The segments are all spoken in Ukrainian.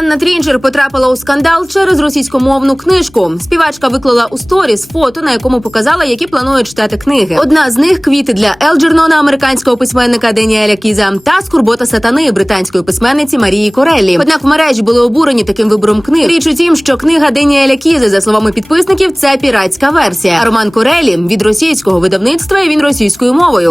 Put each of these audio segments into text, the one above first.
Анна Трінчер потрапила у скандал через російськомовну книжку. Співачка виклала у сторіс фото, на якому показала, які планує читати книги. Одна з них квіти для Елджернона, американського письменника Деніеля Кіза, та скурбота сатани британської письменниці Марії Кореллі. Однак в мережі були обурені таким вибором книг. Річ у тім, що книга Деніеля Кізи, за словами підписників, це піратська версія. А роман Кореллі від російського видавництва і він російською мовою.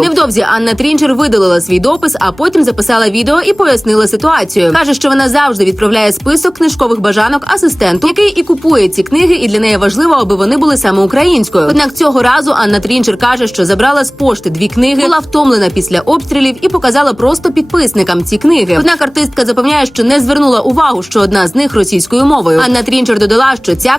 Невдовзі Анна Трінчер видалила свій допис, а потім записала відео і пояснила ситуацію. каже, що вона завжди відправляє список книжкових бажанок асистенту, який і купує ці книги, і для неї важливо, аби вони були саме українською. Однак цього разу Анна Трінчер каже, що забрала з пошти дві книги, була втомлена після обстрілів і показала просто підписникам ці книги. Однак артистка запевняє, що не звернула увагу, що одна з них російською мовою. Анна Трінчер додала, що ця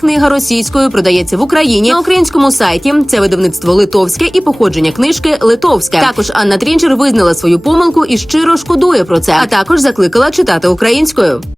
книга російською продається в Україні на українському сайті. Це видавництво литовське і походження книжки литовське. Також Анна Трінчер визнала свою помилку і щиро шкодує про це, а також закликала читати українською.